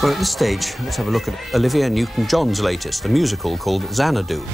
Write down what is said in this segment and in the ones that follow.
Well, at this stage, let's have a look at Olivia Newton-John's latest, a musical called Xanadu.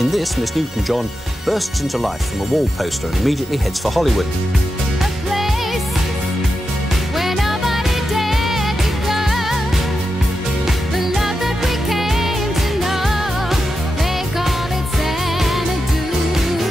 In this, Miss Newton-John bursts into life from a wall poster and immediately heads for Hollywood.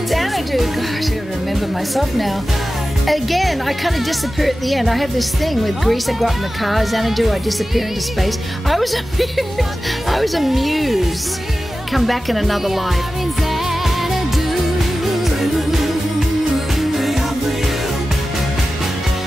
Xanadu. Gosh, I remember myself now. Again, I kind of disappear at the end. I have this thing with Grease. I go up in the car. Xanadu, I disappear into space. I was a muse. I was a muse. Come back in another life.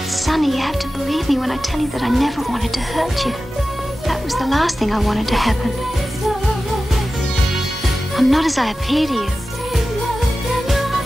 Sonny, you have to believe me when I tell you that I never wanted to hurt you. That was the last thing I wanted to happen. I'm not as I appear to you.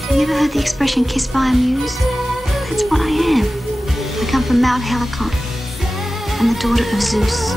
Have you ever heard the expression kissed by a muse? That's what I am. I come from Mount Helicon. I'm the daughter of Zeus.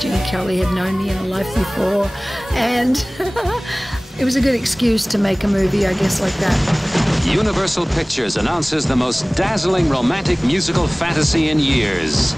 Gene Kelly had known me in a life before, and it was a good excuse to make a movie, I guess, like that. Universal Pictures announces the most dazzling romantic musical fantasy in years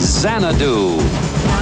Xanadu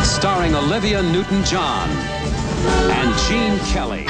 starring Olivia Newton-John and Gene Kelly.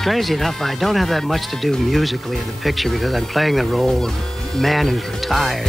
Strangely enough, I don't have that much to do musically in the picture because I'm playing the role of a man who's retired.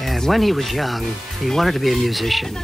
And when he was young, he wanted to be a musician.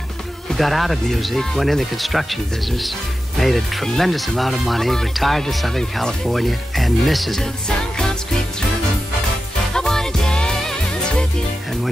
He got out of music, went in the construction business, made a tremendous amount of money, retired to Southern California, and misses it.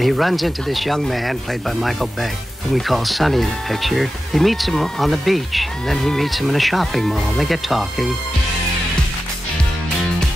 When he runs into this young man, played by Michael Beck, whom we call Sonny in the picture, he meets him on the beach, and then he meets him in a shopping mall. and They get talking.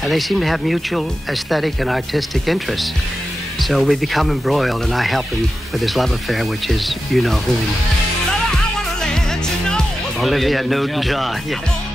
And they seem to have mutual aesthetic and artistic interests. So we become embroiled, and I help him with his love affair, which is you know whom. Olivia Newton-John, yes.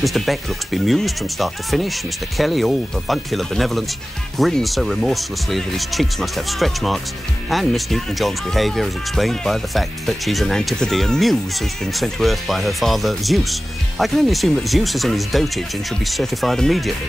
Mr. Beck looks bemused from start to finish. Mr. Kelly, all avuncular benevolence, grins so remorselessly that his cheeks must have stretch marks. And Miss Newton-John's behaviour is explained by the fact that she's an Antipodean muse who's been sent to Earth by her father, Zeus. I can only assume that Zeus is in his dotage and should be certified immediately.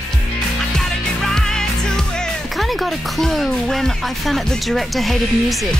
I kind of got a clue when I found out the director hated music.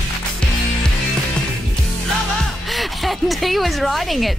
and he was writing it.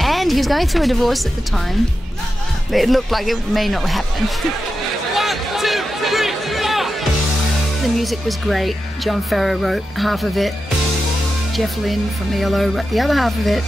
And he was going through a divorce at the time. It looked like it may not happen. One, two, three, four. The music was great. John Farrar wrote half of it. Jeff Lynne from ELO wrote the other half of it.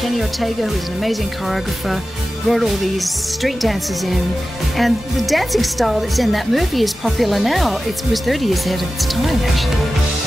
Kenny Ortega, who is an amazing choreographer, brought all these street dancers in. And the dancing style that's in that movie is popular now. It was 30 years ahead of its time, actually.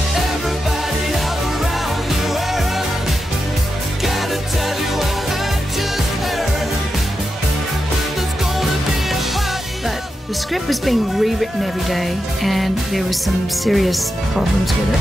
The script was being rewritten every day, and there were some serious problems with it.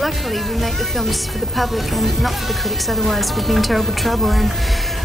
Luckily, we make the films for the public and not for the critics, otherwise we'd be in terrible trouble. And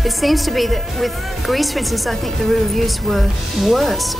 it seems to be that with Grease, for instance, I think the reviews were worse.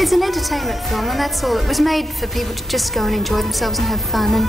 It's an entertainment film, and that's all. It was made for people to just go and enjoy themselves and have fun. And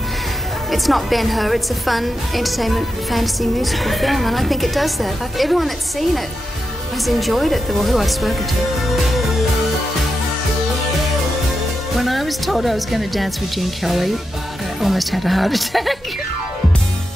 it's not Ben Hur, it's a fun entertainment fantasy musical film, and I think it does that. Everyone that's seen it has enjoyed it, well, who I've spoken to. When I was told I was going to dance with Gene Kelly, I almost had a heart attack.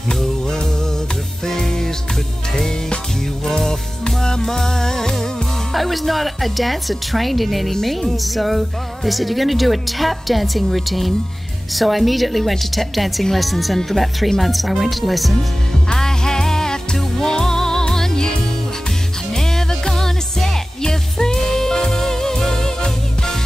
No other face could take you off my mind. I was not a dancer trained in any means, so they said, You're going to do a tap dancing routine so I immediately went to tap dancing lessons, and for about three months I went to lessons. I have to warn you, I'm never gonna set you free.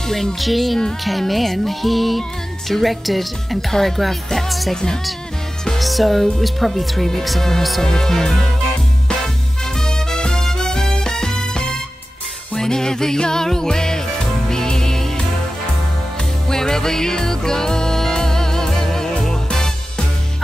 When Gene came in, he directed and choreographed that segment. So it was probably three weeks of rehearsal with him. Whenever you're away from me, wherever you go.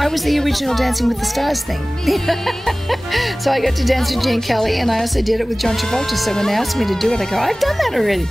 I was the original Dancing with the Stars thing. so I got to dance with Gene Kelly, and I also did it with John Travolta. So when they asked me to do it, I go, I've done that already.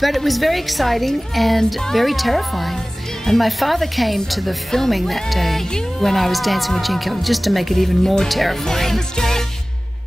But it was very exciting and very terrifying. And my father came to the filming that day when I was dancing with Gene Kelly just to make it even more terrifying.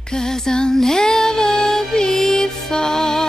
Cause I'll never be far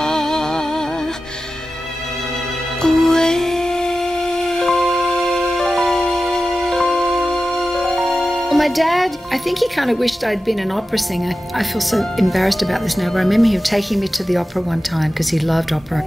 my dad, I think he kind of wished I'd been an opera singer. I feel so embarrassed about this now, but I remember him taking me to the opera one time because he loved opera.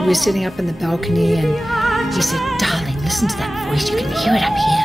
We were sitting up in the balcony and he said, Darling, listen to that voice. You can hear it up here.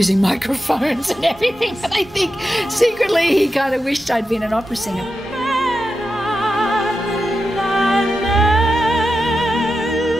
Using microphones and everything. I think secretly he kind of wished I'd been an opera singer.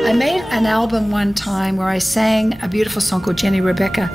I made an album one time where I sang a beautiful song called Jenny Rebecca.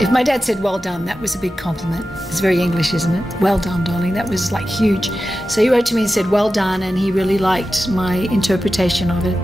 If my dad said well done, that was a big compliment. It's very English, isn't it? Well done, darling. That was like huge. So he wrote to me and said well done, and he really liked my interpretation of it.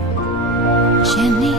Jenny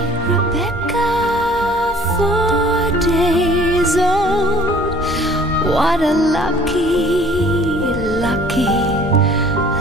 What a lucky, lucky,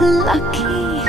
lucky,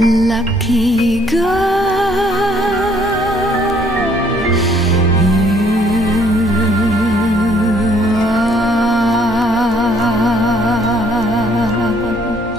lucky girl.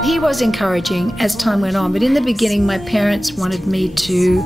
He was encouraging as time went on, but in the beginning, my parents wanted me to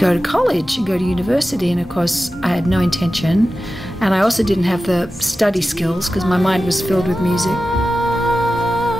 go to college and go to university, and of course, I had no intention. And I also didn't have the study skills because my mind was filled with music.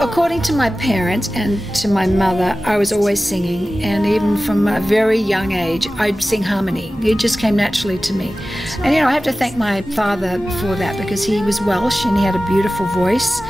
According to my parents and to my mother, I was always singing, and even from a very young age, I'd sing harmony. It just came naturally to me. And you know, I have to thank my father for that because he was Welsh and he had a beautiful voice,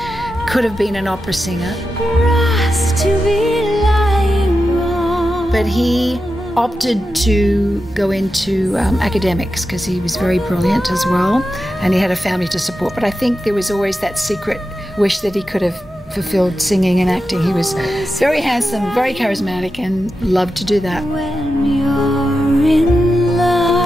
could have been an opera singer. Grass to be lying on. but he opted to go into um, academics because he was very brilliant as well and he had a family to support. But i think there was always that secret wish that he could have fulfilled singing and acting. He was very handsome very charismatic and loved to do that. When you're in love.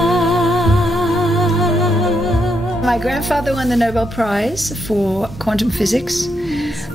my grandfather won the nobel prize for quantum physics.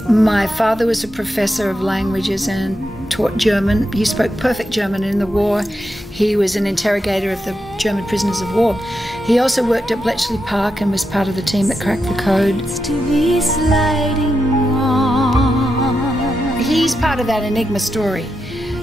My father was a professor of languages and taught German. He spoke perfect German in the war. He was an interrogator of the German prisoners of war. He also worked at Bletchley Park and was part of the team that cracked the code. To be sliding on. He's part of that Enigma story.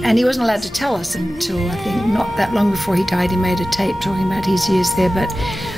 And he wasn't allowed to tell us until I think not that long before he died. He made a tape talking about his years there. But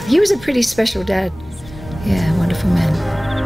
he was a pretty special dad. Yeah, wonderful man.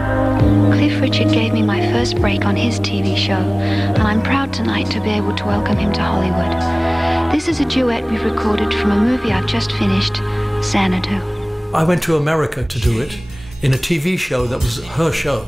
Cliff Richard gave me my first break on his TV show, and I'm proud tonight to be able to welcome him to Hollywood. This is a duet we've recorded from a movie I've just finished, Xanadu. I went to America to do it in a TV show that was her show.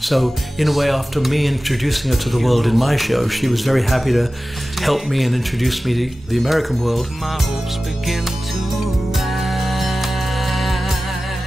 So, in a way, after me introducing her to the world in my show, she was very happy to help me and introduce me to the American world. My hopes begin to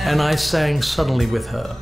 And I sang suddenly with her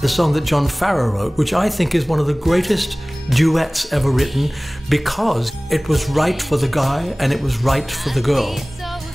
the song that John Farrar wrote, which I think is one of the greatest duets ever written because it was right for the guy and it was right for the girl.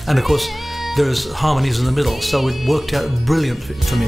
And of course, there's harmonies in the middle, so it worked out brilliantly for me.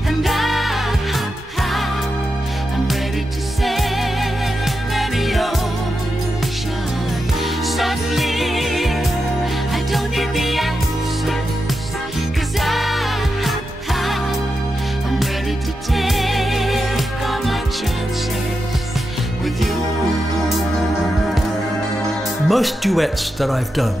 Most duets that I've done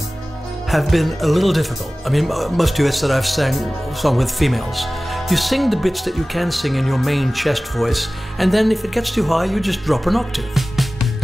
have been a little difficult. I mean, most duets that I've sang sung with females. You sing the bits that you can sing in your main chest voice, and then if it gets too high, you just drop an octave.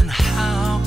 And how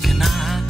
can I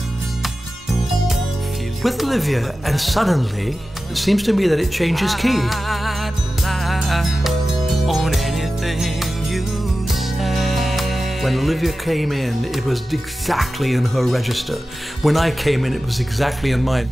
feel With Olivia, and suddenly, it seems to me that it changes key. When Olivia came in, it was exactly in her register. When I came in, it was exactly in mine.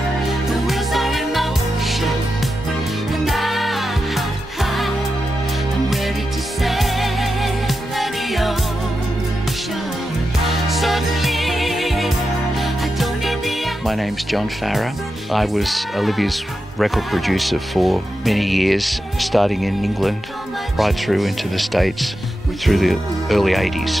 John Farrar. I was Olivia's record producer for many years, starting in England right through into the States through the early 80s.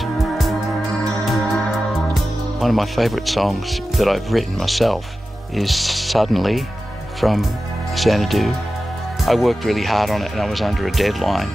One of my favourite songs that I've written myself is Suddenly from Xanadu. I worked really hard on it and I was under a deadline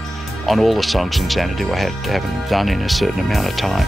on all the songs in Xanadu I had to have them done in a certain amount of time.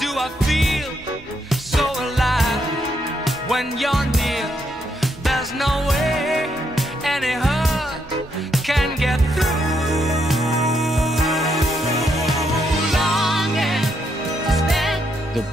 Do I feel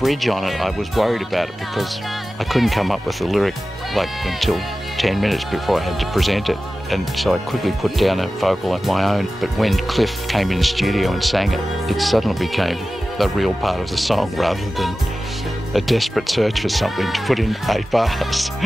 bridge on it, I was worried about it because I couldn't come up with a lyric like until 10 minutes before I had to present it. And so I quickly put down a vocal of my own. But when Cliff came in the studio and sang it, it suddenly became a real part of the song rather than a desperate search for something to put in eight bars.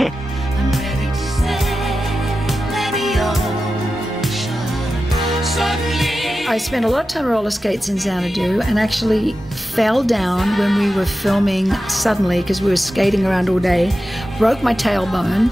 I spent a lot of time roller skates in Xanadu and actually fell down when we were filming suddenly because we were skating around all day, broke my tailbone,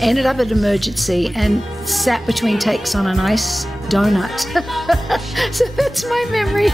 ended up at emergency and sat between takes on an ice donut. so that's my memory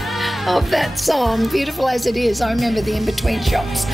of that song, beautiful as it is. I remember the in between shots.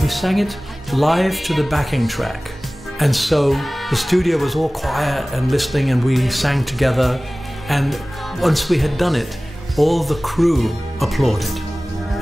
We sang it live to the backing track. And so the studio was all quiet and listening, and we sang together. And once we had done it, all the crew applauded.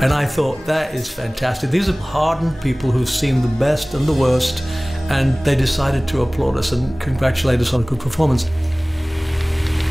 And I thought, that is fantastic. These are hardened people who've seen the best and the worst, and they decided to applaud us and congratulate us on a good performance.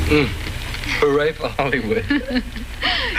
Hmm. Hooray for Hollywood.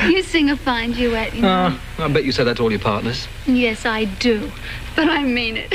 You sing a fine duet, you know. Ah, I bet you say that to all your partners. Yes, I do. But I mean it.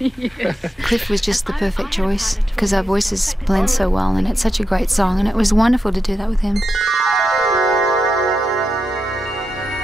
yes. Cliff was just the perfect choice because our voices blend so well and it's such a great song and it was wonderful to do that with him.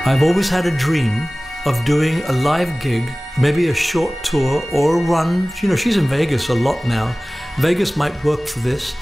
I've always had a dream of doing a live gig, maybe a short tour or a run. You know, she's in Vegas a lot now. Vegas might work for this.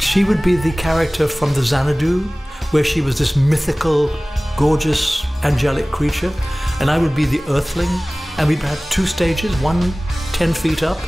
She would be the character from the Xanadu, where she was this mythical, gorgeous, angelic creature, and I would be the earthling, and we'd have two stages, one 10 feet up.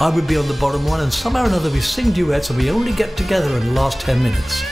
I would be on the bottom one, and somehow or another we sing duets and we only get together in the last 10 minutes.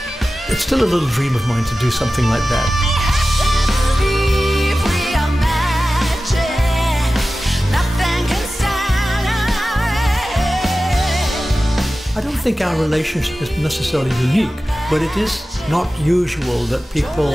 It's still a little dream of mine to do something like that. I don't think our relationship is necessarily unique, but it is not usual that people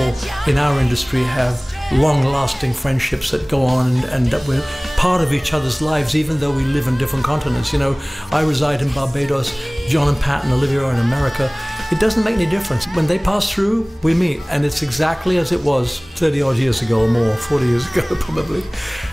in our industry have long lasting friendships that go on and, and that we're part of each other's lives, even though we live in different continents. You know, I reside in Barbados, John and Pat and Olivia are in America. It doesn't make any difference. When they pass through, we meet, and it's exactly as it was 30 odd years ago or more, 40 years ago probably.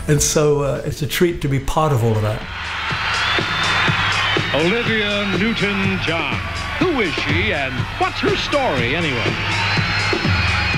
And so uh, it's a treat to be part of all of that. Olivia Newton John. Who is she and what's her story anyway?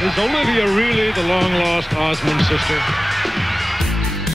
Is Olivia really the long lost Osmond sister?